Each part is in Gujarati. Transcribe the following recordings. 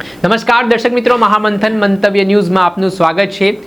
નમસ્કાર, દર્શક મિત્રો, મહામંથન મંતવ્ય ન્યૂઝમાં આપનું સ્વાગત છે.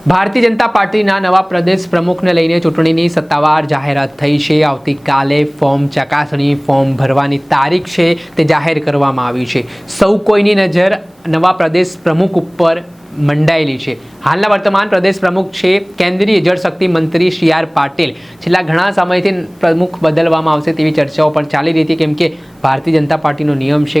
ભારતીય જનતા પાર્ટીના નવા પ્રદેશ પ્રમુખને લઈને ચૂંટણીની સત્તાવાર જાહેરાત થઈ છે. આવતીકાલે ફોર્મ ચકાસણી, ફોર્મ ભરવાની તારીખ છે તે જાહેર કરવામાં આવી છે. સૌ કોઈની નજર નવા પ્રદેશ પ્રમુખ ઉપર મંડાયેલી છે. હાલના વર્તમાન પ્રદેશ પ્રમુખ છે, કેન્દ્રીય જળશક્તિ મંત્રી સી આર પાટીલ. છેલ્લા ઘણા સમયથી પ્રમુખ બદલવામાં આવશે તેવી ચર્ચાઓ પણ ચાલી રહી હતી, કેમ ભારતીય જનતા પાર્ટીનો નિયમ છે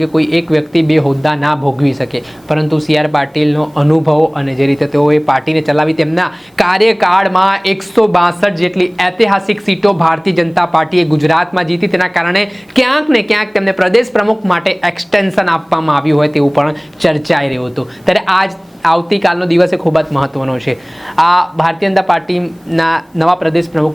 કે કોઈ એક વ્યક્તિ બે હોદ્દા ના ભોગવી શકે. પરંતુ સી આર પાટીલનો અનુભવ અને જે રીતે તેઓએ પાર્ટીને ચલાવી તેમના કાર્યકાળમાં એકસો બાસઠ જેટલી ઐતિહાસિક સીટો ભારતીય જનતા પાર્ટીએ ગુજરાતમાં જીતી. તેના કારણે ક્યાંક ને ક્યાંક તેમને પ્રદેશ પ્રમુખ માટે એક્સટેન્શન આપવામાં આવ્યું હોય તેવું પણ ચર્ચાઈ રહ્યું હતું. ત્યારે આજ આવતીકાલનો દિવસ એ ખૂબ જ મહત્વનો છે. આ ભારતીય જનતા પાર્ટીના નવા પ્રદેશ પ્રમુખ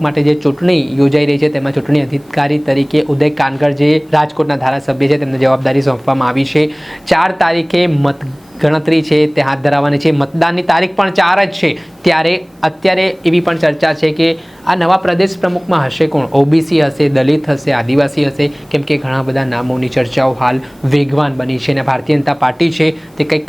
માટે જે ચૂંટણી યોજાઈ રહી છે, તેમાં ચૂંટણી અધિકારી તરીકે ઉદય કાનગર જે રાજકોટના ધારાસભ્ય છે, તેમને જવાબદારી સોંપવામાં આવી છે. ચાર તારીખે મત ગણતરી છે, તે હાથ ધરાવવાની છે. મતદાનની તારીખ પણ ચાર જ છે. ત્યારે અત્યારે એવી પણ ચર્ચા છે કે આ નવા પ્રદેશ પ્રમુખમાં હશે કોણ? ઓબીસી હશે, દલિત હશે, આદિવાસી હશે? કેમ કે ઘણા બધા નામોની ચર્ચાઓ હાલ વેગવાન બની છે અને ભારતીય જનતા પાર્ટી છે તે કંઈક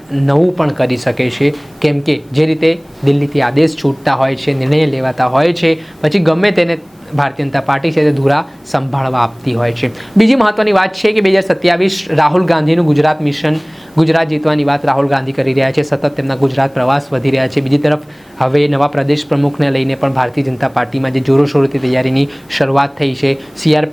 નવું પણ કરી શકે છે. કેમ કે જે રીતે દિલ્હીથી આદેશ છૂટતા હોય છે, નિર્ણય લેવાતા હોય છે, પછી ગમે તેને ભારતીય જનતા પાર્ટી છે તે ધુરા સંભાળવા આપતી હોય છે. બીજી મહત્વની વાત છે કે બે હજાર સત્યાવીસ રાહુલ ગાંધીનું ગુજરાત મિશન ગુજરાત જીતવાની વાત રાહુલ ગાંધી કરી રહ્યા છે. સતત તેમના ગુજરાત પ્રવાસ વધી રહ્યા છે. બીજી તરફ, હવે નવા પ્રદેશ પ્રમુખને લઈને પણ ભારતીય જનતા પાર્ટીમાં જે જોરોશોરોથી તૈયારીની શરૂઆત થઈ છે. સી આર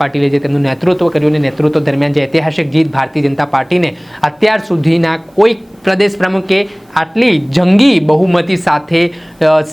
પાટીલે જે તેમનું નેતૃત્વ કર્યું અને નેતૃત્વ દરમિયાન જે ઐતિહાસિક જીત ભારતીય જનતા પાર્ટીને અત્યાર સુધીના કોઈ પ્રદેશ પ્રમુખે આટલી જંગી બહુમતી સાથે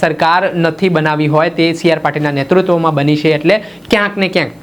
સરકાર નથી બનાવી હોય તે સી આર પાટીલના નેતૃત્વમાં બની છે. એટલે ક્યાંક ને ક્યાંક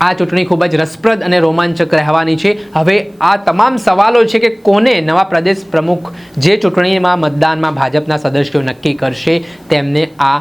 આ ચૂંટણી ખૂબ જ રસપ્રદ અને રોમાંચક રહેવાની છે. હવે આ તમામ સવાલો છે કે કોને નવા પ્રદેશ પ્રમુખ જે ચૂંટણીમાં મતદાનમાં ભાજપના સદસ્યો નક્કી કરશે, તેમને આ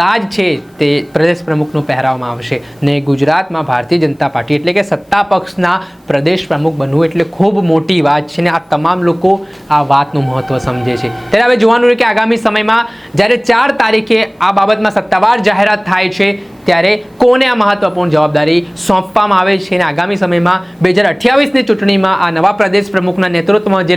તાજ છે તે પ્રદેશ પ્રમુખનું પહેરાવવામાં આવશે. ને ગુજરાતમાં ભારતીય જનતા પાર્ટી એટલે કે સત્તા પક્ષના પ્રદેશ પ્રમુખ બનવું એટલે ખૂબ મોટી વાત છે ને આ તમામ લોકો આ વાતનું મહત્ત્વ સમજે છે. ત્યારે હવે જોવાનું કે આગામી સમયમાં જ્યારે ચાર તારીખે આ બાબતમાં સત્તાવાર જાહેરાત થાય છે ત્યારે કોને આ મહત્વપૂર્ણ જવાબદારી સોંપવામાં આવે છે અને આગામી સમયમાં બે હજાર અઠ્યાવીસની ચૂંટણીમાં આ નવા પ્રદેશ પ્રમુખના નેતૃત્વમાં જે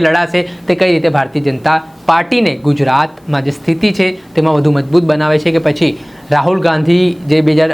લડાશે તે કઈ રીતે ભારતીય જનતા પાર્ટીને ગુજરાતમાં જે સ્થિતિ છે તેમાં વધુ મજબૂત બનાવે છે કે પછી રાહુલ ગાંધી જે બે હજાર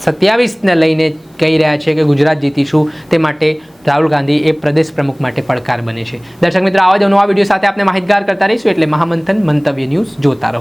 સત્યાવીસને લઈને કહી રહ્યા છે કે ગુજરાત જીતીશું તે માટે રાહુલ ગાંધી એ પ્રદેશ પ્રમુખ માટે પડકાર બને છે. દર્શક મિત્રો, આવા જ નવા વીડિયો સાથે આપણે માહિતગાર કરતા રહીશું એટલે મહામંથન મંતવ્ય ન્યૂઝ જોતા રહો.